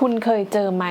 คุณเคยเจอไหม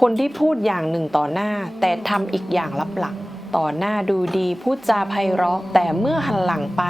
คนที่พูดอย่างหนึ่งต่อหน้า แต่ทำอีกอย่างลับหลัง ต่อหน้าดูดีพูดจาไพเราะ แต่เมื่อหันหลังไป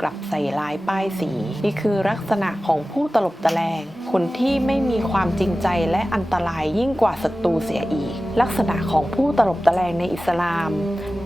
กลับใส่ลายป้ายสี นี่คือลักษณะของผู้ตลบตะแลง คนที่ไม่มีความจริงใจและอันตรายยิ่งกว่าศัตรูเสียอีก ลักษณะของผู้ตลบตะแลงในอิสลาม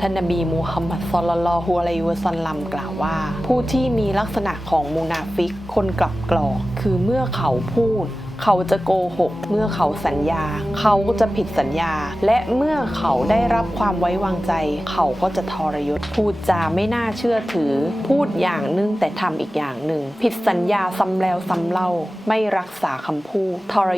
ท่านนบีมูฮัมมัดศ็อลลัลลอฮุอะลัยวะซัลลัมกล่าวว่า ผู้ที่มีลักษณะของมูนาฟิก คนกลับกรอก คือเมื่อเขาพูด เขาจะโกหกเมื่อเขาสัญญา เขาจะผิดสัญญา และเมื่อเขาได้รับความไว้วางใจ เขาก็จะทรยศพูดจาไม่น่าเชื่อถือ พูดอย่างนึงแต่ทำอีกอย่างหนึ่ง ผิดสัญญาซ้ำแล้วซ้ำเล่า ไม่รักษาคำพูด ทร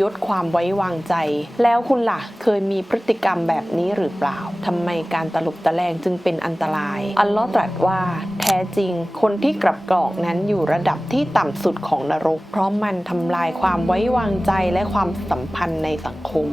ยศความไว้วางใจ แล้วคุณล่ะ เคยมีพฤติกรรมแบบนี้หรือเปล่าทำไมการตลบตะแลงจึงเป็นอันตราย อัลลอฮ์ตรัสว่า แท้จริง คนที่กลับกรอกนั้นอยู่ระดับที่ต่ำสุดของนรก เพราะมันทำลายความไว้วางใจและความสัมพันธ์ในสังคม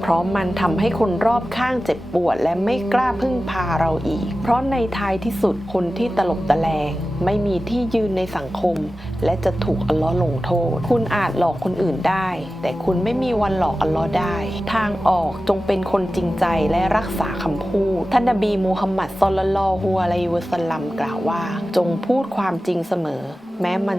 เพราะมันทำให้คนรอบข้างเจ็บปวดและไม่กล้าพึ่งพาเราอีก เพราะในท้ายที่สุดคนที่ตลบตะแลงไม่มีที่ยืนในสังคม และจะถูกอัลลอฮ์ลงโทษ คุณอาจหลอกคนอื่นได้ แต่คุณไม่มีวันหลอกอัลลอฮ์ได้ ทางออกจงเป็นคนจริงใจและรักษาคำพูด ท่านนบีมูฮัมมัดศ็อลลัลลอฮุอะลัยฮิวะสัลลัมกล่าวว่า จงพูดความจริงเสมอ แม้มัน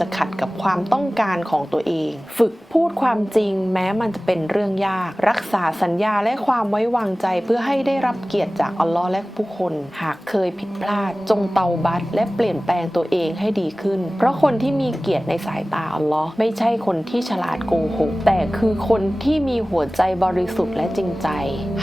จะขัดกับความต้องการของตัวเอง ฝึกพูดความจริง แม้มันจะเป็นเรื่องยาก รักษาสัญญาและความไว้วางใจเพื่อให้ได้รับเกียรติจากอัลลอฮ์และผู้คน หากเคยผิดพลาด จงเตาบัตและเปลี่ยนแปลงตัวตัวเองให้ดีขึ้น เพราะคนที่มีเกียรติในสายตาอัลลอฮ์ไม่ใช่คนที่ฉลาดโกหกแต่คือคนที่มีหัวใจบริสุทธิ์และจริงใจ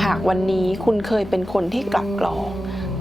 หากวันนี้คุณเคยเป็นคนที่กลับกรอก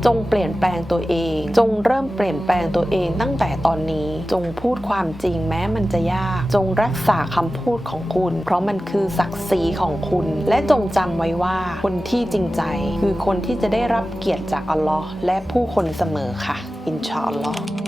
จงเปลี่ยนแปลงตัวเอง จงเริ่มเปลี่ยนแปลงตัวเองตั้งแต่ตอนนี้ จงพูดความจริงแม้มันจะยาก จงรักษาคำพูดของคุณ เพราะมันคือศักดิ์ศรีของคุณ และจงจำไว้ว่าคนที่จริงใจ คือคนที่จะได้รับเกียรติจากอัลลอฮ์และผู้คนเสมอค่ะ อินชาอัลลอฮ์